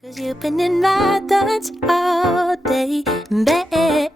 Cause you've been in my thoughts all day, babe.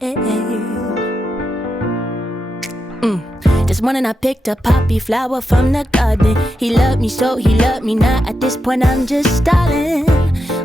Mm. This morning I picked a poppy flower from the garden. He loved me so, he loved me not. At this point I'm just stalling.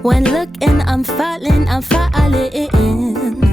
When looking, I'm falling, I'm falling.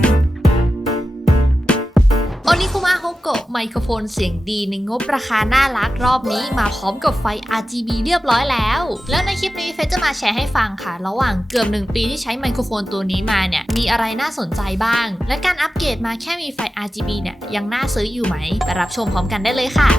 โอนิคุมะโฮโกะไมโครโฟนเสียงดีในงบราคาน่ารักรอบนี้มาพร้อมกับไฟ RGB เรียบร้อยแล้ว แล้วในคลิปนี้เฟซจะมาแชร์ให้ฟังค่ะ ระหว่างเกือบ 1 ปีที่ใช้ไมโครโฟนตัวนี้มาเนี่ย มีอะไรน่าสนใจบ้าง และการอัปเกรดมาแค่มีไฟ RGB เนี่ยยังน่าซื้ออยู่ไหม ไปรับชมพร้อมกันได้เลยค่ะ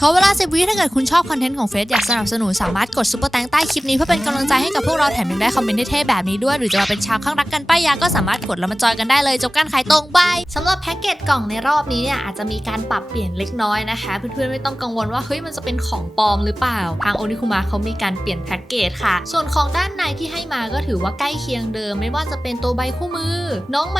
ขอเวลา10วิถ้าเกิดคุณชอบคอนเทนต์ของเฟซอยากสนับสนุนสามารถกดซุปเปอร์แตงใต้คลิปนี้เพื่อเป็นกำลังใจให้กับพวกเราแถมยังได้คอมเมนต์เท่ๆแบบนี้ด้วย หรือจะมาเป็นชาวข้างรักกันป้ายยาก็สามารถกดแล้วมาจอยกันได้เลยจบการขายตรงบายสำหรับแพ็กเกจกล่องในรอบนี้เนี่ยอาจจะมีการปรับเปลี่ยนเล็กน้อยนะคะเพื่อนๆไม่ต้องกังวลว่าเฮ้ยมันจะเป็นของปลอมหรือเปล่า ทางโอนิคุมะเขามีการเปลี่ยนแพ็กเกจค่ะ ส่วนของด้านในที่ให้มาก็ถือว่าใกล้เคียงเดิม ไม่ว่าจะเป็นตัวใบคู่มือ น้องไม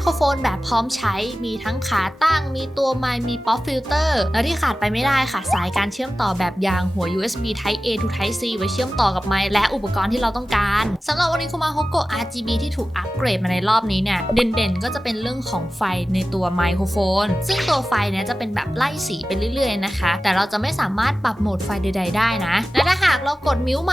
โครโฟนแบบพร้อมใช้มีทั้งขาตั้ง มีตัวไมค์มีป๊อปฟิลเตอร์แล้วที่ขาดไปไม่ได้ค่ะสายการเชื่อมต่อแบบยางหัว USB Type A to Type C ไว้เชื่อมต่อกับไมค์และอุปกรณ์ที่เราต้องการสำหรับวันนี้คุมาโฮโก RGB ที่ถูกอัปเกรดมาในรอบนี้เนี่ยเด่นๆ ก็จะเป็นเรื่องของไฟในตัวไมโครโฟน ซึ่งตัวไฟเนี่ยจะเป็นแบบไล่สีไปเรื่อยๆนะคะ แต่เราจะไม่สามารถปรับโหมดไฟใด ๆ ได้นะและถ้าหากเรากดมิวไม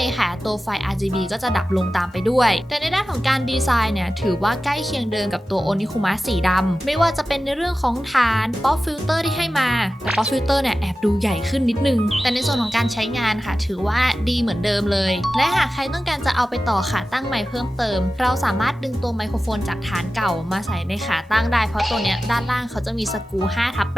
ค์ค่ะตัวไฟ RGB ก็จะดับลงตามไปด้วย แต่ในด้านของการดีไซน์เนี่ยถือว่าใกล้เคียงเดิมกับตัวโอนิคุมะสีดำไม่ว่าจะเป็นในเรื่องของฐานป๊อปฟิลเตอร์ที่ให้มาแต่ป๊อปฟิลเตอร์เนี่ยแอบดูใหญ่ขึ้นนิดนึง แต่ในส่วนของการใช้งานค่ะ ถือว่าดีเหมือนเดิมเลย และหากใครต้องการจะเอาไปต่อขาตั้งไมค์เพิ่มเติม เราสามารถดึงตัวไมโครโฟนจากฐานเก่ามาใส่ในขาตั้งได้ เพราะตัวเนี้ยด้านล่างเขาจะมีสกู5ทับ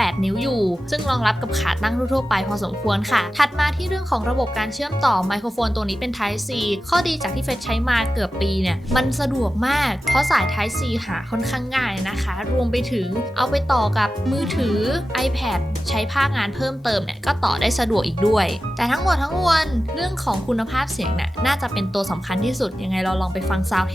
8นิ้วอยู่ ซึ่งรองรับกับขาตั้งทั่วไปพอสมควรค่ะ ถัดมาที่เรื่องของระบบการเชื่อมต่อไมโครโฟนตัวนี้เป็น Type C ข้อดีจากที่เฟซใช้มาเกือบปีเนี่ย มันสะดวกมาก เพราะสาย Type C หาค่อนข้างง่ายนะคะ รวมไปถึงเอาไปต่อกับมือถือ iPad ใช้ภาคงานเพิ่มเติมเนี่ยก็ต่อได้สะดวกอีกด้วย แต่ทั้งหมดทั้งมวลเรื่องของคุณภาพเสียงเนี่ยน่าจะเป็นตัวสำคัญที่สุดยังไงเราลองไปฟังซาวเท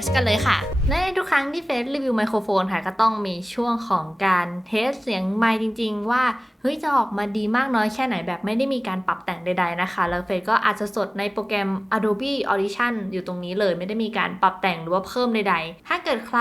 สกันเลยค่ะและในทุกครั้งที่เฟซรีวิวไมโครโฟนค่ะ ก็ต้องมีช่วงของการเทสเสียงไมค์จริง ๆ ว่าเฮ้ยจะออกมาดีมากน้อยแค่ไหนแบบไม่ได้มีการปรับแต่งใด ๆนะคะ แล้วเฟซก็อาจจะสดในโปรแกรม Adobe Audition อยู่ตรงนี้เลยไม่ได้มีการปรับแต่งหรือว่าเพิ่มใด ๆ ถ้าเกิดใคร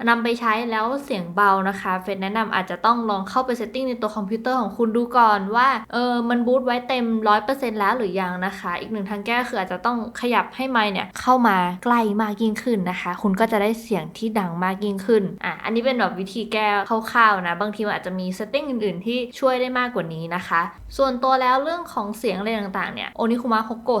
นำไปใช้แล้วเสียงเบานะคะ เฟซแนะนำอาจจะต้องลองเข้าไปเซตติ้งในตัวคอมพิวเตอร์ของคุณดูก่อนว่าเออมันบูตไว้เต็ม 100%แล้วหรือยังนะคะ อีกหนึ่งทางแก้คืออาจจะต้องขยับให้ไมค์เนี่ยเข้ามาใกล้มากยิ่งขึ้นนะคะ คุณก็จะได้เสียงที่ดังมากยิ่งขึ้นอะอันนี้เป็นแบบวิธีแก้คร่าวๆนะ บางทีมันอาจจะมีเซตติ้งอื่นๆ ที่ช่วยได้มากกว่านี้นะคะ ส่วนตัวแล้วเรื่องของเสียงอะไรต่างๆเนี่ยโอนิคุมะฮกโกะ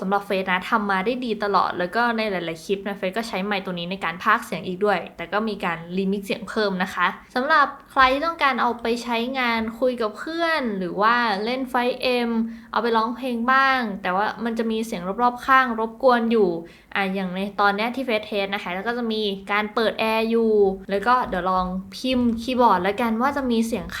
สำหรับเฟสนะทำมาได้ดีตลอด แล้วก็ในหลายๆคลิปนะเฟสก็ใช้ไมค์ตัวนี้ในการพากเสียงอีกด้วย แต่ก็มีการลิมิตเสียงเพิ่มนะคะสำหรับใครที่ต้องการเอาไปใช้งานคุยกับเพื่อน หรือว่าเล่นไฟเอ็มเอาไปร้องเพลงบ้าง แต่ว่ามันจะมีเสียงรอบๆข้างรบกวนอยู่ อะอย่างในตอนนี้ที่เฟสเทสนะคะ แล้วก็จะมีการเปิดแอร์อยู่ แล้วก็เดี๋ยวลองพิมพ์คีย์บอร์ดแล้วกันว่าจะมีเสียงเ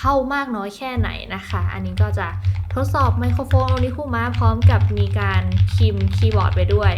ข้ามากน้อยแค่ไหนนะคะ อันนี้ก็จะทดสอบไมโครโฟนโอนิคุมะพร้อมกับมีการพิมพ์คีย์บอร์ดไปด้วย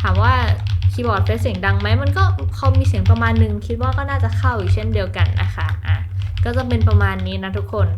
ถามว่าคีย์บอร์ดเฟสเสียงดังไหมมันก็เขามีเสียงประมาณหนึง คิดว่าก็น่าจะเข้าอีกเช่นเดียวกันนะคะ อะ ก็จะเป็นประมาณนี้นะทุกคน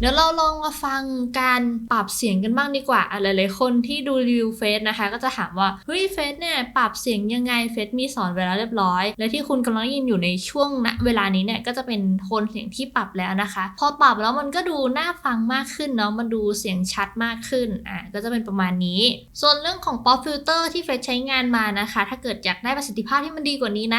เดี๋ยวเราลองมาฟังการปรับเสียงกันบ้างดีกว่าอะหลายๆคนที่ดูรีวิวเฟซนะคะ ก็จะถามว่าเฮ้ยเฟซเนี่ยปรับเสียงยังไงเฟซมีสอนไว้แล้วเรียบร้อย และที่คุณกำลังได้ยินอยู่ในช่วงณเวลานี้เนี่ยก็จะเป็นโทนเสียงที่ปรับแล้วนะคะ พอปรับแล้วมันก็ดูน่าฟังมากขึ้นเนาะมันดูเสียงชัดมากขึ้นอะก็จะเป็นประมาณนี้ ส่วนเรื่องของ pop filter ที่เฟซใช้งานมานะคะ ถ้าเกิดอยากได้ประสิทธิภาพที่มันดีกว่านี้น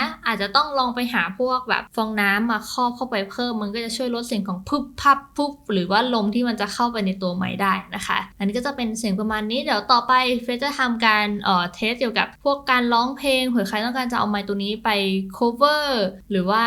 ะ อาจจะต้องลองไปหาพวกแบบฟองน้ำมาครอบเข้าไปเพิ่ม มันก็จะช่วยลดเสียงของพึบพับปุ๊บหรือว่าลมที่มันจะเข้าไปในตัวไม้ได้นะคะ อันนี้ก็จะเป็นเสียงประมาณนี้เดี๋ยวต่อไปเฟสจะทำการเอ่อเทสเกี่ยวกับพวกการร้องเพลงเผื่อใครต้องการจะเอาไม้ตัวนี้ไป cover หรือว่า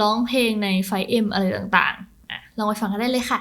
ร้องเพลงในไฟเอ็มอะไรต่างๆลองไปฟังกันได้เลยค่ะ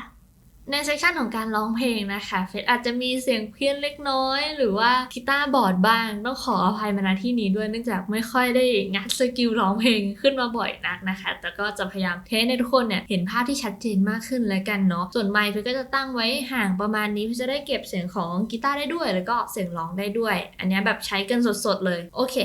ในเซสชันของการร้องเพลงนะคะเฟซอาจจะมีเสียงเพี้ยนเล็กน้อย หรือว่ากีตาร์บอร์ดบ้าง ต้องขออภัยมาณที่นี้ด้วยเนื่องจากไม่ค่อยได้งัดสกิลร้องเพลงขึ้นมาบ่อยนักนะคะ แต่ก็จะพยายามเทสให้ทุกคนเนี่ยเห็นภาพที่ชัดเจนมากขึ้นแล้วกันเนาะส่วนไมค์เฟซก็จะตั้งไว้ห่างประมาณนี้เพื่อจะได้เก็บเสียงของกีตาร์ได้ด้วย แล้วก็เสียงร้องได้ด้วย อันนี้แบบใช้กันสดๆเลยโอเค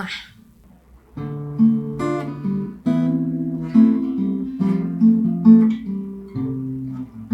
มา「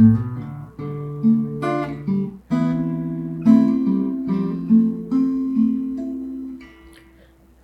I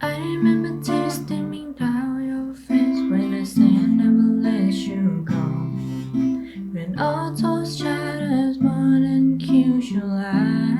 remember tasting down your face when I said I never let you go. When all those shadows more than kills your life.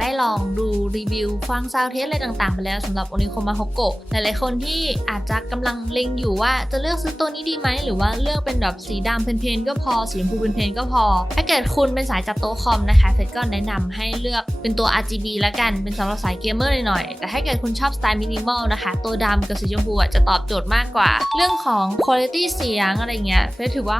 ได้ลองดูรีวิวฟังซาวเทสอะไรต่างๆไปแล้วสำหรับโอนิโคมาฮโกะหลายๆคนที่อาจจะกำลังเล็งอยู่ว่าจะเลือกซื้อตัวนี้ดีไหม หรือว่าเลือกเป็นแบบสีดำเพนๆก็พอสีชมพูเพนๆก็พอ ถ้าเกิดคุณเป็นสายจับโต๊ะคอมนะคะเฟซก็แนะนำให้เลือกเป็นตัว RGB ละกันเป็นสำหรับสายเกมเมอร์หน่อยๆแต่ถ้าเกิดคุณชอบสไตล์มินิมอลนะคะ ตัวดำกับสีชมพูจะตอบโจทย์มากกว่า เรื่องของ quality เสียงอะไรเงี้ยเฟซถือว่า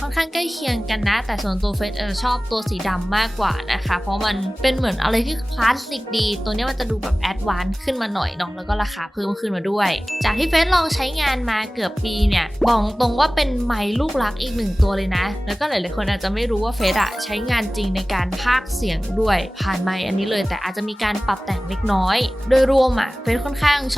ค่อนข้างใกล้เคียงกันนะ แต่ส่วนตัวเฟซเออชอบตัวสีดำมากกว่านะคะ เพราะมันเป็นเหมือนอะไรที่คลาสสิกดี ตัวนี้มันจะดูแบบแอดวานซ์ขึ้นมาหน่อยเนาะแล้วก็ราคาเพิ่มขึ้นมาด้วย จากที่เฟซลองใช้งานมาเกือบปีเนี่ยบอกตรงว่าเป็นไมค์ลูกรักอีกหนึ่งตัวเลยนะ แล้วก็หลายๆคนอาจจะไม่รู้ว่าเฟซอะใช้งานจริงในการพากเสียงด้วยผ่านไมค์อันนี้เลย แต่อาจจะมีการปรับแต่งเล็กน้อย โดยรวมอะเฟซค่อนข้างช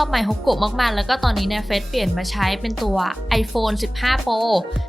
อบไมค์ฮกโกะมากๆ แล้วก็ตอนนี้เนี่ยเฟซเปลี่ยนมาใช้เป็นตัว iPhone 15 Pro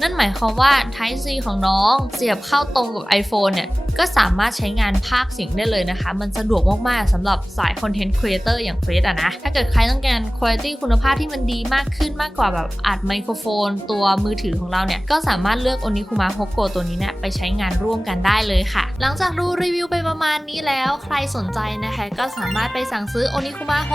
นั่นหมายความว่า Type C ของน้อง เสียบเข้าตรงกับ iPhone เนี่ยก็สามารถใช้งานพากเสียงได้เลยนะคะ มันสะดวกมากๆสำหรับสายคอนเทนต์ครีเอเตอร์อย่างเฟสอะนะ ถ้าเกิดใครต้องการคุณภาพคุณภาพที่มันดีมากขึ้นมากกว่าแบบอัดไมโครโฟน ตัวมือถือของเราเนี่ย ก็สามารถเลือกโอนิคุมะฮกโกตัวนี้เนี่ยไปใช้งานร่วมกันได้เลยค่ะ หลังจากดูรีวิวไปประมาณนี้แล้วใครสนใจนะคะ ก็สามารถไปสั่งซื้อโอนิคุมะฮ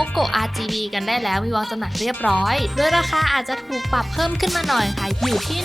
กโก RGB กันได้แล้วมีวางจำหน่ายเรียบร้อยโดยราคาอาจจะถูกปรับเพิ่มขึ้นมาหน่อยค่ะอยู่ที่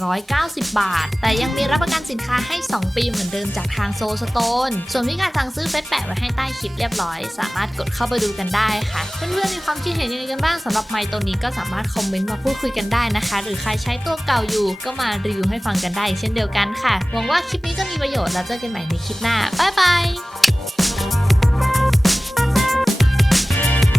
1,190 บาท แต่ยังมีรับประกันสินค้าให้ 2 ปีเหมือนเดิมจากทางโซสโตนส่วนวิธีการสั่งซื้อเฟซแปะไว้ให้ใต้คลิปเรียบร้อย สามารถกดเข้าไปดูกันได้ค่ะเพื่อนๆมีความคิดเห็นยังไงกันบ้างสำหรับไมค์ตัวนี้ก็สามารถคอมเมนต์มาพูดคุยกันได้นะคะ หรือใครใช้ตัวเก่าอยู่ก็มารีวิวให้ฟังกันได้เช่นเดียวกันค่ะหวังว่าคลิปนี้จะมีประโยชน์แล้วเจอกันใหม่ในคลิปหน้าบ๊ายบาย